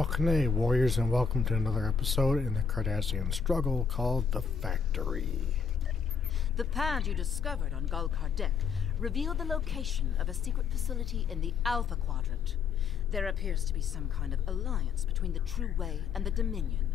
Nokne warriors, and welcome to another episode in the Cardassian struggle called The Factory. The pad you discovered on Gul Kardec revealed the location of a secret facility in the Alpha Quadrant. There appears to be some kind of alliance between the True Way and the Dominion.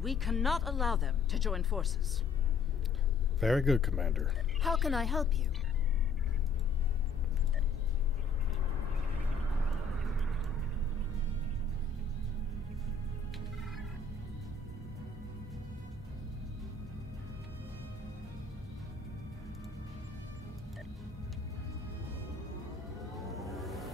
We cannot allow them to join forces. Very good, Commander. How can I help you?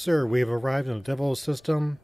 Sir, we have arrived in the Devil system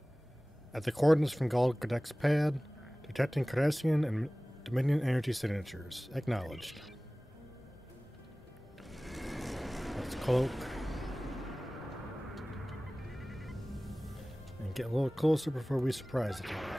at the coordinates from Gul pad, detecting Cardassian and Dominion energy signatures. Acknowledged. Let's cloak. And get a little closer before we surprise the attack.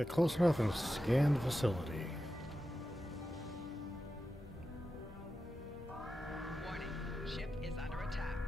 Get close enough and scan the facility. Warning, ship is under attack.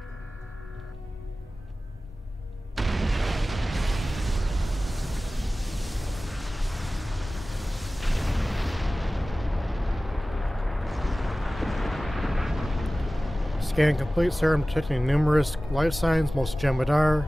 Scan complete, sir. I'm detecting numerous life signs, most Jem'Hadar.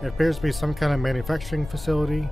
It appears to be some kind of manufacturing facility.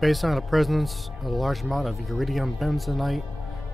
Based on the presence of a large amount of iridium benzonite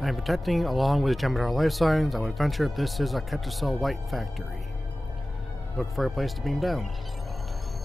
I am detecting, along with Jem'Hadar life signs, I would venture this is a Ketracel White factory. Look for a place to beam down.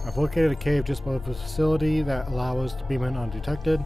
I've located a cave just above the facility that allows us to beam in undetected.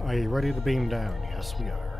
Are you ready to beam down? Yes, we are.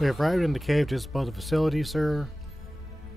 We have arrived in the cave just above the facility, sir.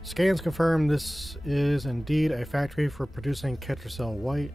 Scans confirm this is indeed a factory for producing Ketracel White.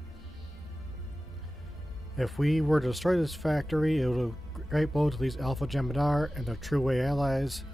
If we were to destroy this factory, it would a great blow to these Alpha Jem'Hadar and their True Way allies.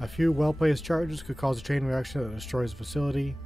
A few well-placed charges could cause a chain reaction that destroys the facility.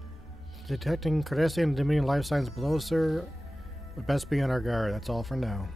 Detecting Cardassian and Dominion life signs below, sir. We'd best be on our guard. That's all for now.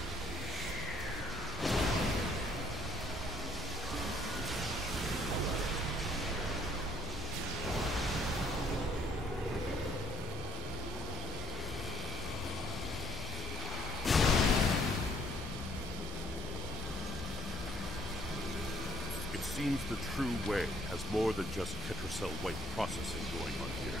The True Way has more than just Ketracel white processing going on here.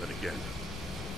Then again,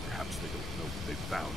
perhaps they don't know what they've found.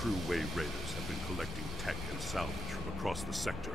True Way raiders have been collecting tech and salvage from across the sector.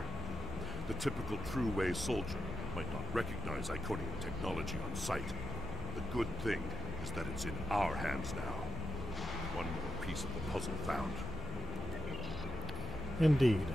The typical True Way soldier might not recognize Iconian technology on sight. The good thing is that it's in our hands now. One more piece of the puzzle found. Indeed.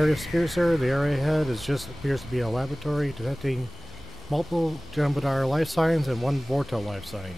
Area Scarcer, the area ahead is just appears to be a laboratory detecting multiple Jem'Hadar life signs and one Vorta life sign.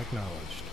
Acknowledged.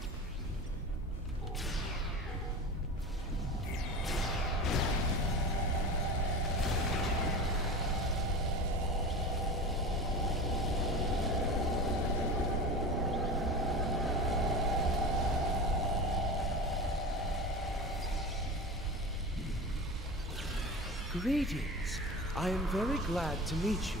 Greetings. I am very glad to meet you.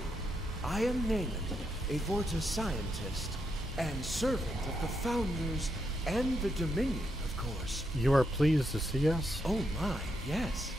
I am Nayland, a Vorta scientist and servant of the Founders and the Dominion, of course. You are pleased to see us? Oh my, yes.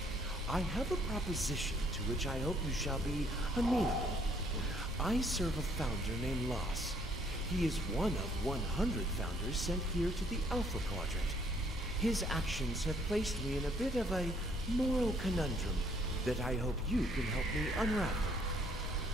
I have a proposition to which I hope you shall be amenable. I serve a founder named Laas. He is one of 100 founders sent here to the Alpha Quadrant. His actions have placed me in a bit of a moral conundrum that I hope you can help me unravel.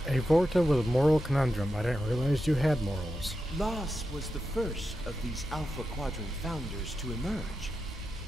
A Vorta with a moral conundrum. I didn't realize you had morals. Laas was the first of these Alpha Quadrant founders to emerge.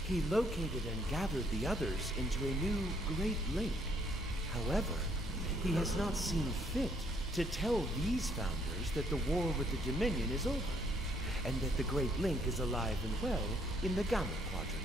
He located and gathered the others into a new Great Link. However, he has not seen fit to tell these founders that the war with the Dominion is over, and that the Great Link is alive and well in the Gamma Quadrant.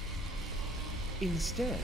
Instead,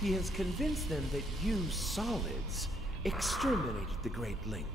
he has convinced them that you solids exterminated the Great Link,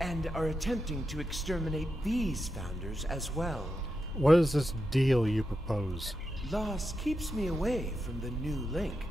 and are attempting to exterminate these founders as well. What is this deal you propose? Laas keeps me away from the new link.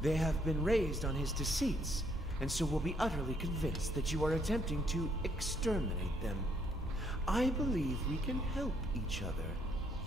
They have been raised on his deceits, and so will be utterly convinced that you are attempting to exterminate them. I believe we can help each other.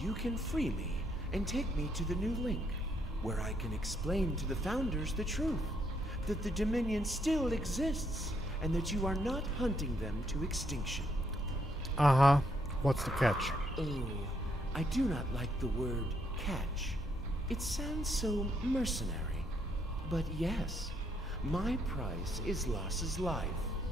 You can free me and take me to the new link, where I can explain to the Founders the truth that the Dominion still exists, and that you are not hunting them to extinction. Uh huh. What's the catch? Oh, I do not like the word catch. It sounds so mercenary. But yes, my price is Laas's life.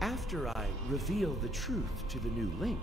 After I reveal the truth to the new Link,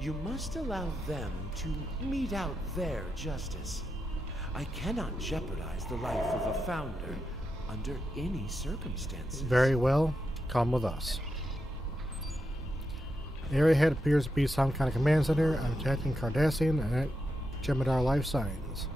you must allow them to mete out their justice. I cannot jeopardize the life of a founder under any circumstances. Very well. Come with us. The area ahead appears to be some kind of command center. I'm detecting Cardassian and Jem'Hadar life signs.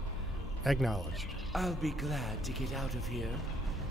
Acknowledged. I'll be glad to get out of here.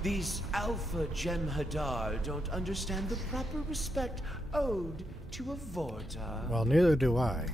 These Alpha Jem'Hadar don't understand the proper respect owed to a Vorta. Well, neither do I.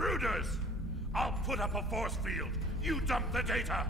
Intruders! I'll put up a force field. You dump the data.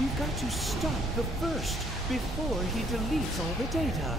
We've got to stop the first before he deletes all the data.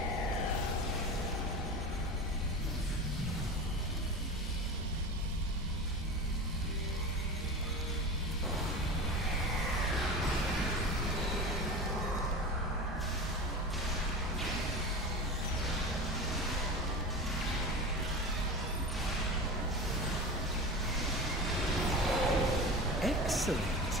Excellent.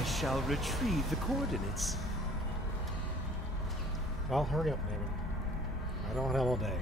I shall retrieve the coordinates. Well, hurry up, Naaman. I don't have all day.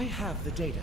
I have the data.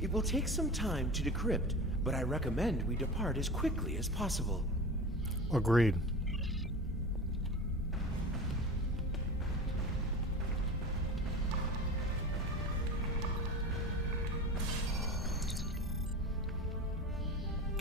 It will take some time to decrypt, but I recommend we depart as quickly as possible. Agreed.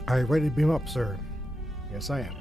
Are you ready to beam up, sir? Yes, I am.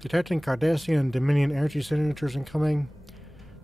Detecting Cardassian Dominion energy signatures incoming.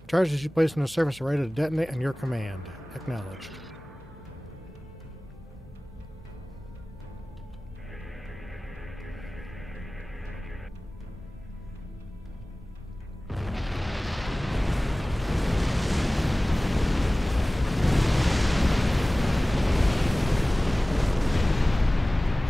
Charges you placed on the surface are ready to detonate on your command. Acknowledged.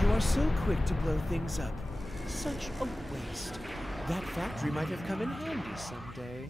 You are so quick to blow things up. Such a waste. That factory might have come in handy someday.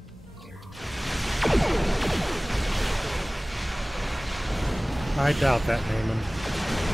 I doubt that, Naaman.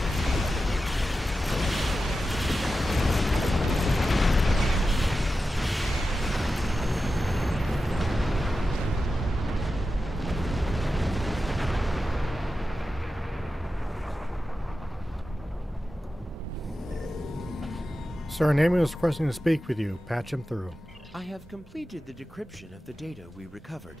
Sir, Naaman is requesting to speak with you. Patch him through. I have completed the decryption of the data we recovered.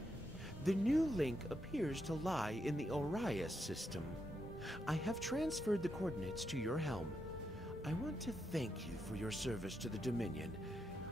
The new link appears to lie in the Orias system. I have transferred the coordinates to your helm. I want to thank you for your service to the Dominion.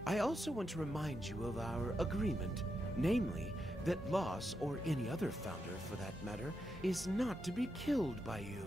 I also want to remind you of our agreement, namely, that Laas, or any other founder for that matter, is not to be killed by you.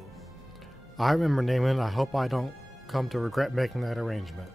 I remember Naaman. I hope I don't come to regret making that arrangement.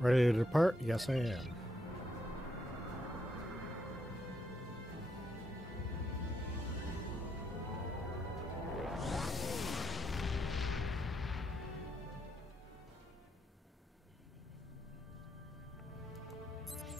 Ready to depart? Yes, I am.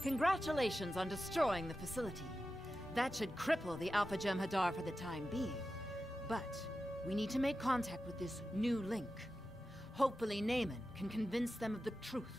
Congratulations on destroying the facility. That should cripple the Alpha Jem'Hadar for the time being. But we need to make contact with this new link. Hopefully Naaman can convince them of the truth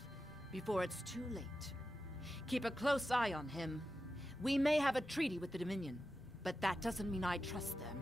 before it's too late. Keep a close eye on him. We may have a treaty with the Dominion, but that doesn't mean I trust them.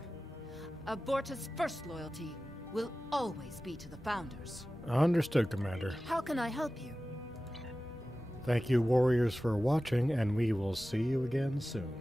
Avorta's first loyalty will always be to the Founders. Understood, Commander. How can I help you? Thank you, warriors, for watching, and we will see you again soon.